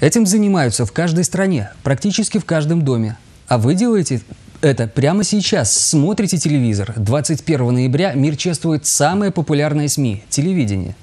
Этим занимаются в каждой стране, практически в каждом доме. А вы делаете это прямо сейчас. Смотрите телевизор. 21 ноября мир чествует самые популярные СМИ – телевидение.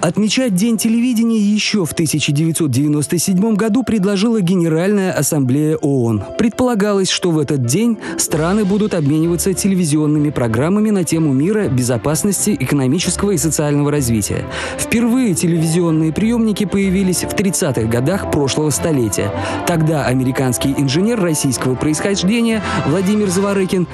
Отмечать День телевидения еще в 1997 году предложила Генеральная ассамблея ООН. Предполагалось, что в этот день страны будут обмениваться телевизионными программами на тему мира, безопасности, экономического и социального развития. Впервые телевизионные приемники появились в 30-х годах прошлого столетия. Тогда американский инженер российского происхождения Владимир Заворыкин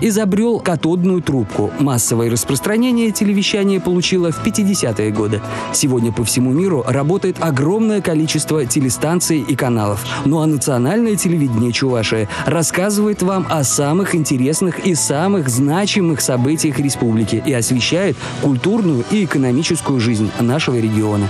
изобрел катодную трубку. Массовое распространение телевещания получило в 50-е годы. Сегодня по всему миру работает огромное количество телестанций и каналов. Ну а национальное телевидение Чувашии рассказывает вам о самых интересных и самых значимых событиях республики и освещает культурную и экономическую жизнь нашего региона.